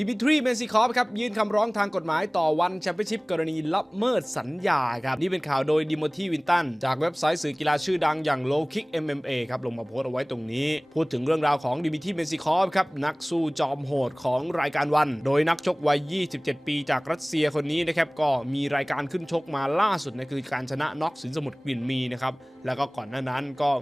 ดิมิทรี เมนซิคอฟครับ ยื่นคำร้องทางกฎหมายต่อวันแชมเปี้ยนชิพกรณีละเมิดสัญญาครับ นี่เป็นข่าวโดยดิโมธีวินตัน จากเว็บไซต์สื่อกีฬาชื่อดังอย่าง Low Kick MMA ครับ ลงมาโพสต์เอาไว้ตรงนี้ พูดถึงเรื่องราวของดิมิทรี เมนซิคอฟครับ นักสู้จอมโหดของรายการวัน โดยนักชกวัย 27 ปีจากรัสเซียคนนี้นะครับก็มีรายการขึ้นชกมาล่าสุดนะคือการชนะน็อกสินสมุทรกลิ่นมีนะครับแล้วก็ก่อนหน้านั้นก็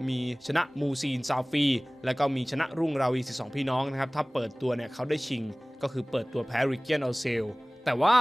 มีชนะมูซีนซาฟี แล้วก็มีชนะรุ่งราวี12พี่น้องนะครับถ้าเปิดตัวเนี่ยเขาได้ชิง ก็คือเปิดตัวแพ้ริเกียนเอาเซลแต่ว่า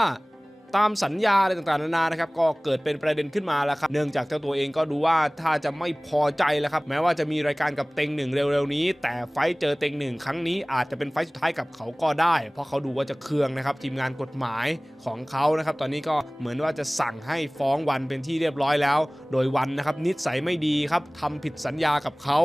ตามสัญญาอะไรต่างๆนานานะครับก็เกิดเป็นประเด็นขึ้นมาแล้วครับเนื่องจากเจ้าตัวเองก็ดูว่าถ้าจะไม่พอใจแล้วครับแม้ว่าจะมีรายการกับเต็งหนึ่งเร็วๆนี้ แต่ไฟเจอเต็งหนึ่งครั้งนี้อาจจะเป็นไฟสุดท้ายกับเขาก็ได้ เพราะเขาดูว่าจะเคืองนะครับทีมงานกฎหมายของเขานะครับตอนนี้ก็เหมือนว่าจะสั่งให้ฟ้องวันเป็นที่เรียบร้อยแล้ว โดยวันนะครับนิสัยไม่ดีครับทำผิดสัญญากับเขา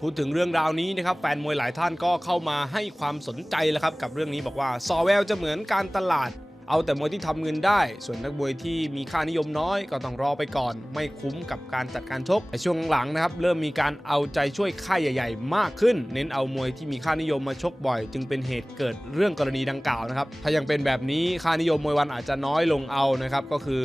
พูดถึงเรื่องราวนี้นะครับ แฟนมวยหลายท่านก็เข้ามาให้ความสนใจแล้วครับกับเรื่องนี้บอกว่าซอแววจะเหมือนการตลาด เอาแต่มวยที่ทำเงินได้ ส่วนนักมวยที่มีค่านิยมน้อย ก็ต้องรอไปก่อน ไม่คุ้มกับการจัดการชกแต่ช่วงหลังนะครับเริ่มมีการเอาใจช่วยค่ายใหญ่ ๆ มากขึ้น เน้นเอามวยที่มีค่านิยมมาชกบ่อย จึงเป็นเหตุเกิดเรื่องกรณีดังกล่าวนะครับถ้ายังเป็นแบบนี้ค่านิยมมวยวันอาจจะน้อยลงเอานะครับก็คือ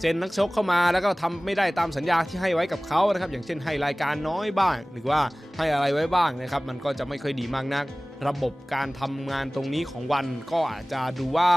เซ็นนักชกเข้ามาแล้วก็ทำไม่ได้ตามสัญญาที่ให้ไว้กับเขานะครับอย่างเช่นให้รายการน้อยบ้าง หรือว่าให้อะไรไว้บ้างนะครับมันก็จะไม่ค่อยดีมากนัก ระบบการทำงานตรงนี้ของวันก็อาจจะดูว่า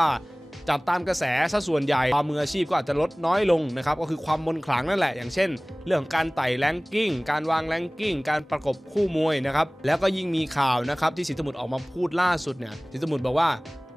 จับตามกระแสซะส่วนใหญ่ความมืออาชีพก็อาจจะลดน้อยลงนะครับก็คือความมนขลังนั่นแหละ อย่างเช่น เรื่องการไต่แรงกิ้ง การวางแรงกิ้ง การประกบคู่มวยนะครับแล้วก็ยิ่งมีข่าวนะครับที่สินสมุทรออกมาพูดล่าสุดเนี่ยสินสมุทรบอกว่า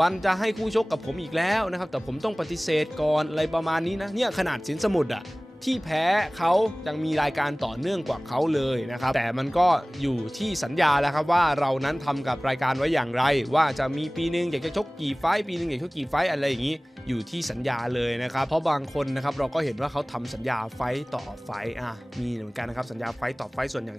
วันจะให้คู่ชกกับผมอีกแล้วนะครับแต่ผมต้องปฏิเสธก่อนอะไรประมาณนี้นะเนี่ยขนาดสินสมุทรอะ ที่แพ้เขายังมีรายการต่อเนื่องกว่าเขาเลยนะครับ แต่มันก็อยู่ที่สัญญาแล้วครับว่าเรานั้นทำกับรายการไว้อย่างไร ว่าจะมีปีหนึงอยากจะชกกี่ไฟปีหนึงอยากชกกี่ไฟอะไรอย่างนี้อยู่ที่สัญญาเลยนะครับ เพราะบางคนนะครับเราก็เห็นว่าเขาทำสัญญาไฟต่อไฟอะมีเหมือนกันนะครับสัญญาไฟต่อไฟส่วนอย่าง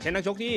เช่นนักชกที่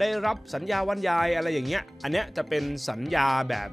ได้รับสัญญาวันยายอะไรอย่างเงี้ยอันเนี้ยจะเป็นสัญญาแบบ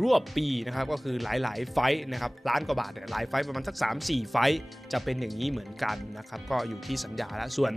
รวบปีนะครับก็คือหลาย ๆ ไฟต์นะครับล้านกว่าบาทเนี่ยหลายไฟต์ประมาณสัก 3-4 ไฟต์จะเป็นอย่างนี้เหมือนกันนะครับก็อยู่ที่สัญญาแล้วส่วน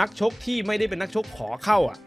นักชกที่ไม่ได้เป็นนักชกขอเข้าอะ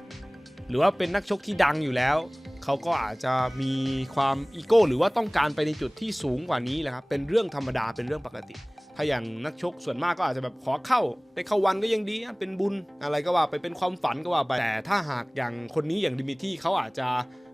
หรือว่าเป็นนักชกที่ดังอยู่แล้วเขาก็อาจจะมีความอีโก้ หรือว่าต้องการไปในจุดที่สูงกว่านี้แหละครับเป็นเรื่องธรรมดาเป็นเรื่องปกติ ถ้าอย่างนักชกส่วนมากก็อาจจะแบบขอเข้าได้เข้าวันก็ยังดีเป็นบุญอะไรก็ว่าไปเป็นความฝันก็ว่าไปแต่ถ้าหากอย่างคนนี้อย่างดิมิที่เขาอาจจะ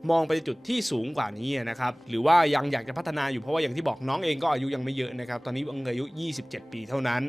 มองไปจุดที่สูงกว่านี้นะครับหรือว่ายังอยากจะพัฒนาอยู่เพราะว่าอย่างที่บอกน้องเองก็อายุยังไม่เยอะนะครับตอนนี้เพิ่งอายุ 27 ปีเท่านั้น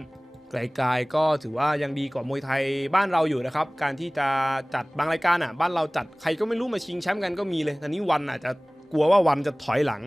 ไกลๆก็ถือว่ายังดีกว่ามวยไทยบ้านเราอยู่นะครับ การที่จะจัดบางรายการอะบ้านเราจัดใครก็ไม่รู้มาชิงแชมป์กันก็มีเลยตอนนี้วันอาจจะกลัวว่าวันจะถอยหลัง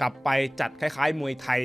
กลับไปจัดคล้ายๆ มวยไทย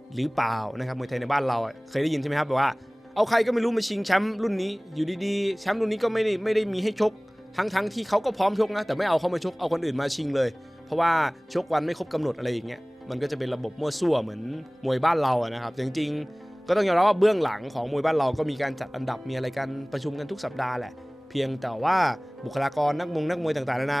หรือเปล่านะครับมวยไทยในบ้านเราเคยได้ยินใช่ไหมครับแบบว่าเอาใครก็ไม่รู้มาชิงแชมป์รุ่นนี้อยู่ดีๆแชมป์รุ่นนี้ก็ไม่ได้ไม่ได้มีให้ชก ทั้งๆที่เขาก็พร้อมชกนะ แต่ไม่เอาเขามาชกเอาคนอื่นมาชิงเลย เพราะว่าชกวันไม่ครบกำหนดอะไรอย่างเงี้ยมันก็จะเป็นระบบมั่วซั่วเหมือนมวยบ้านเราอะนะครับจริงๆ ก็ต้องยอมรับว่าเบื้องหลังของมวยบ้านเราก็มีการจัดอันดับมีอะไรกันประชุมกันทุกสัปดาห์แหละ เพียงแต่ว่าบุคลากรนักมงนักมวยต่างๆนานา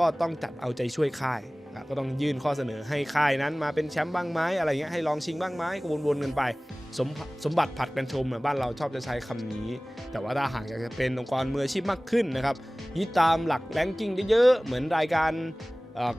ก็ต้องจัดเอาใจช่วยค่าย ก็ต้องยื่นข้อเสนอให้ค่ายนั้นมาเป็นแชมป์บ้างไหมอะไรเงี้ยให้ลองชิงบ้างไหมก็วนๆกันไปสมสมบัติผัดกันชมบ้านเราชอบจะใช้คำนี้ แต่ว่าถ้าหากอยากจะเป็นองค์กรมืออาชีพมากขึ้นนะครับยึดตามหลักแรงกิ้งเยอะๆ เหมือนรายการ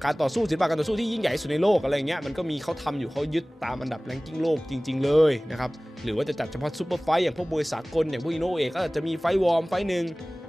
การต่อสู้ศิลปะการต่อสู้ที่ยิ่งใหญ่สุดในโลกอะไรเงี้ยมันก็มีเขาทำอยู่เขายึดตามอันดับแรงกิ้งโลกจริง ๆ เลยนะครับหรือว่าจะจัดเฉพาะซูเปอร์ไฟอย่างพวกมวยสากลอย่างพวกอินโนเอกก็จะมีไฟวอร์มไฟหนึ่ง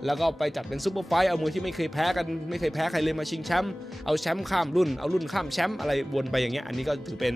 แล้วก็ไปจัดเป็นซูเปอร์ไฟเอามวยที่ไม่เคยแพ้กันไม่เคยแพ้ใครเลยมาชิงแชมป์เอาแชมป์ข้ามรุ่นเอารุ่นข้ามแชมป์อะไรวนไปอย่างเงี้ยอันนี้ก็ถือเป็น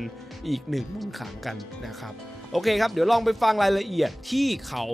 อีกหนึ่งมูลขลังกันนะครับ โอเคครับ เดี๋ยวลองไปฟังรายละเอียดที่เขา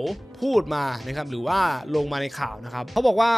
พูดมานะครับหรือว่าลงมาในข่าวนะครับเขาบอกว่า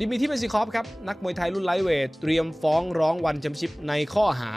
ดิมิทีเมซิคอฟครับ นักมวยไทยรุ่นไลท์เวทเตรียมฟ้องร้องวันแชมเปี้ยนชิพในข้อหา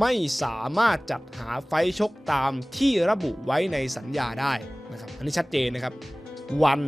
ไม่สามารถจัดหาไฟชกตามที่ระบุไว้ในสัญญาได้นะครับอันนี้ชัดเจนนะครับ วัน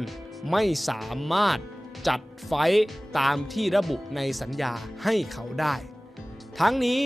ไม่สามารถจัดไฟตามที่ระบุในสัญญาให้เขาได้ ทั้งนี้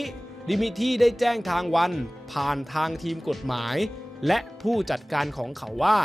ดิมิทีได้แจ้งทางวันผ่านทางทีมกฎหมาย และผู้จัดการของเขาว่า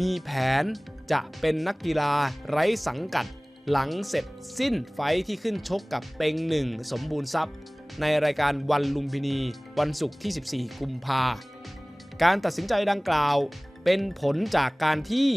มีแผนจะเป็นนักกีฬาไร้สังกัดหลังเสร็จสิ้นไฟที่ขึ้นชกกับเต็งหนึ่งสมบูรณ์ทรัพย์ ในรายการวันลุมพินี วันศุกร์ที่ 14 กุมภาการตัดสินใจดังกล่าว เป็นผลจากการที่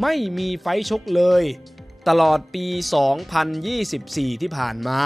ไม่มีไฟชกเลย ตลอดปี 2024 ที่ผ่านมา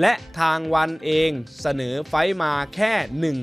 และทางวันเองเสนอไฟมาแค่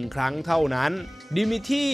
1 ครั้งเท่านั้น ดิมิที่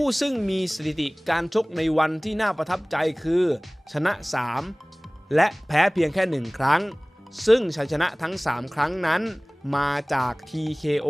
ผู้ซึ่งมีสถิติการชกในวันที่น่าประทับใจคือ ชนะ 3 และแพ้เพียงแค่ 1 ครั้ง ซึ่งชัยชนะทั้ง 3 ครั้งนั้น มาจาก TKO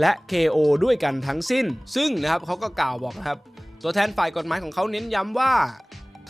และ KO ด้วยกันทั้งสิ้น ซึ่งนะครับเขาก็กล่าวบอกนะครับ ตัวแทนฝ่ายกฎหมายของเขาเน้นย้ำว่า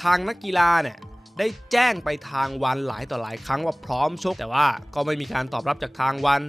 ทางนักกีฬาเนี่ยได้แจ้งไปทางวันหลายต่อหลายครั้งว่าพร้อมชก แต่ว่าก็ไม่มีการตอบรับจากทางวัน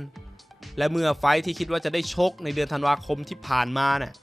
และเมื่อไฟท์ที่คิดว่าจะได้ชกในเดือนธันวาคมที่ผ่านมาเนี่ย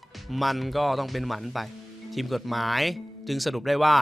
มันก็ต้องเป็นหมันไป ทีมกฎหมายจึงสรุปได้ว่า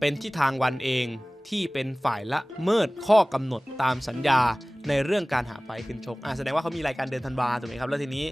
เป็นที่ทางวันเองที่เป็นฝ่ายละเมิดข้อกำหนดตามสัญญาในเรื่องการหาไฟขึ้นชกอะแสดงว่าเขามีรายการเดือนธันวาถูกไหมครับ แล้วทีนี้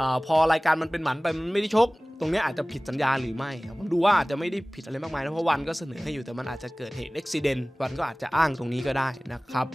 อพอรายการมันเป็นหมันไปมันไม่ได้ชก ตรงนี้อาจจะผิดสัญญาหรือไม่ผมดูว่าอาจจะไม่ได้ผิดอะไรมากมายนะเพราะวันก็เสนอให้อยู่แต่มันอาจจะเกิดเหตุอุบิเหตุวันก็อาจจะอ้างตรงนี้ก็ได้นะครับ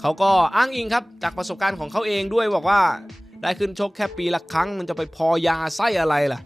เขาก็อ้างอิงครับจากประสบการณ์ของเขาเองด้วยบอกว่า ได้ขึ้นชกแค่ปีละครั้งมันจะไปพอยาไส้อะไรล่ะ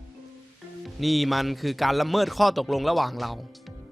นี่มันคือการละเมิดข้อตกลงระหว่างเรา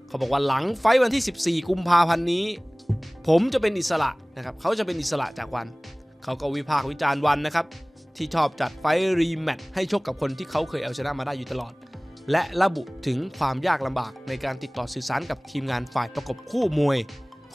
เขาบอกว่าหลังไฟวันที่ 14 กุมภาพันธ์นี้ ผมจะเป็นอิสระนะครับเขาจะเป็นอิสระจากวัน เขาก็วิพากษ์วิจารณ์วันนะครับ ที่ชอบจัดไฟรีแมตช์ให้ชกกับคนที่เขาเคยเอาชนะมาได้อยู่ตลอด และระบุถึงความยากลำบากในการติดต่อสื่อสารกับทีมงานฝ่ายประกบคู่มวย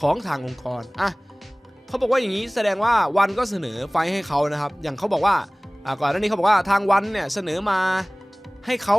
ของทางองค์กรอะ เขาบอกว่าอย่างนี้แสดงว่าวันก็เสนอไฟให้เขานะครับ อย่างเขาบอกว่าก่อนหน้านี้เขาบอกว่าทางวันเนี่ยเสนอมาให้เขา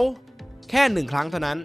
แค่หนึ่งครั้งเท่านั้น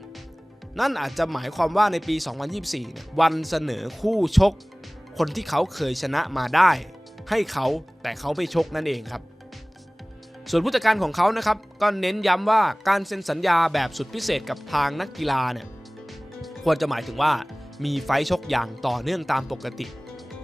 นั่นอาจจะหมายความว่าในปี 2024เนี่ยวันเสนอคู่ชก คนที่เขาเคยชนะมาได้ ให้เขาแต่เขาไม่ชกนั่นเองครับ ส่วนผู้จัดการของเขานะครับก็เน้นย้ำว่าการเซ็นสัญญาแบบสุดพิเศษกับทางนักกีฬาเนี่ยควรจะหมายถึงว่ามีไฟชกอย่างต่อเนื่องตามปกติ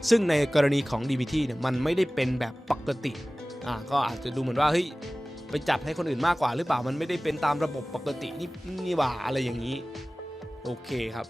ซึ่งในกรณีของ DBT เนี่ยมันไม่ได้เป็นแบบปกติอ่าก็อาจจะดูเหมือนว่าเฮ้ยไปจัดให้คนอื่นมากกว่าหรือเปล่ามันไม่ได้เป็นตามระบบปกตินี่นี่หว่าอะไรอย่างนี้ โอเคครับ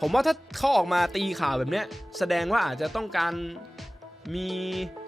ผมว่าถ้าเขาออกมาตีข่าวแบบเนี้ยแสดงว่าอาจจะต้องการมี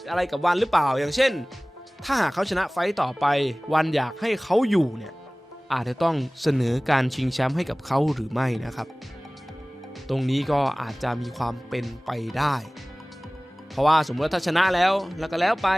อะไรกับวันหรือเปล่าอย่างเช่น ถ้าหากเขาชนะไฟต์ต่อไปวันอยากให้เขาอยู่เนี่ยอาจจะต้องเสนอการชิงแชมป์ให้กับเขาหรือไม่นะครับ ตรงนี้ก็อาจจะมีความเป็นไปได้ เพราะว่าสมมติว่าถ้าชนะแล้วแล้วก็แล้วไป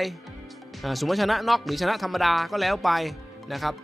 สมมติชนะน็อกหรือชนะธรรมดาก็แล้วไปนะครับ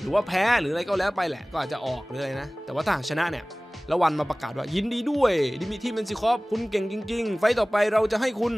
หรือว่าแพ้หรืออะไรก็แล้วไปแหละ ก็อาจจะออกเลยนะ แต่ว่าถ้าชนะเนี่ยแล้ววันมาประกาศว่ายินดีด้วยดิมิที่เมนซิคอฟคุณเก่งจริง ๆ ไฟต์ต่อไปเราจะให้คุณ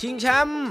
ชิงแชมป์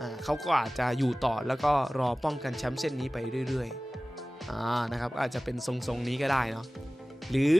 อ่าเขาก็อาจจะอยู่ต่อแล้วก็รอป้องกันแชมป์เส้นนี้ไปเรื่อยๆอ่านะครับอาจจะเป็นทรงๆนี้ก็ได้เนาะ หรือ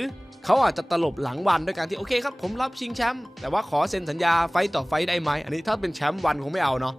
เขาอาจจะตลบหลังวันด้วยการที่โอเคครับผมรับชิงแชมป์แต่ว่าขอเซ็นสัญญาไฟต์ต่อไฟต์ได้ไหมอันนี้ถ้าเป็นแชมป์วันคงไม่เอาเนาะ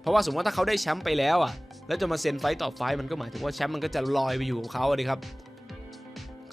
เพราะว่าสมมติว่าถ้าเขาได้แชมป์ไปแล้วอะ แล้วจะมาเซ็นไฟต์ต่อไฟต์มันก็หมายถึงว่าแชมป์มันก็จะลอยไปอยู่กับเขาอะดิครับ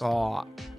ก็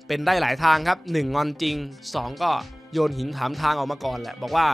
เป็นได้หลายทางครับ1งอนจริง 2 ก็โยนหินถามทางออกมาก่อนแหละ บอกว่า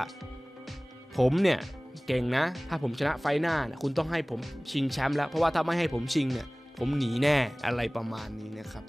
ผมเนี่ยเก่งนะ ถ้าผมชนะไฟหน้าคุณต้องให้ผมชิงแชมป์แล้ว เพราะว่าถ้าไม่ให้ผมชิงเนี่ยผมหนีแน่อะไรประมาณนี้นะครับ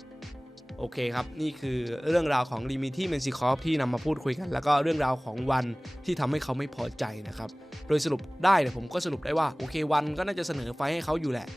โอเคครับ นี่คือเรื่องราวของลิมิที่เมนซิคอฟที่นำมาพูดคุยกัน แล้วก็เรื่องราวของวันที่ทำให้เขาไม่พอใจนะครับ โดยสรุปได้เนี่ยผมก็สรุปได้ว่า โอเควันก็น่าจะเสนอไฟให้เขาอยู่แหละ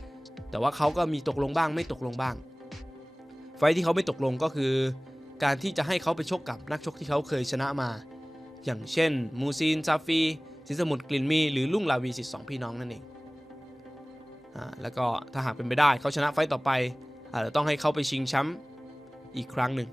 แต่ว่าเขาก็มีตกลงบ้างไม่ตกลงบ้าง ไฟที่เขาไม่ตกลงก็คือ การที่จะให้เขาไปชกกับนักชกที่เขาเคยชนะมา อย่างเช่น มูซีนซาฟีสินสมุทกลินมีหรือลุงลาวีสิทธิ์สองพี่น้องนั่นเองอ่าแล้วก็ถ้าหากเป็นไปได้เขาชนะไฟต่อไปอาจจะต้องให้เขาไปชิงแชมป์ อีกครั้งหนึ่ง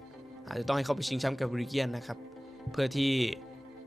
อาจจะต้องให้เขาไปชิงแชมป์กับบริเกียนนะครับ เพื่อที่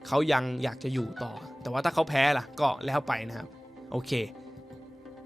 เขายังอยากจะอยู่ต่อ แต่ว่าถ้าเขาแพ้ล่ะก็แล้วไปนะครับ โอเค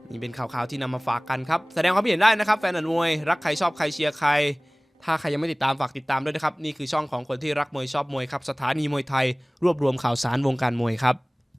นี่เป็นข่าวๆที่นำมาฝากกันครับ แสดงความคิดเห็นได้นะครับ แฟนหนันมวย รักใครชอบใครเชียร์ใคร ถ้าใครยังไม่ติดตามฝากติดตามด้วยนะครับ นี่คือช่องของคนที่รักมวยชอบมวยครับ สถานีมวยไทย รวบรวมข่าวสารวงการมวยครับ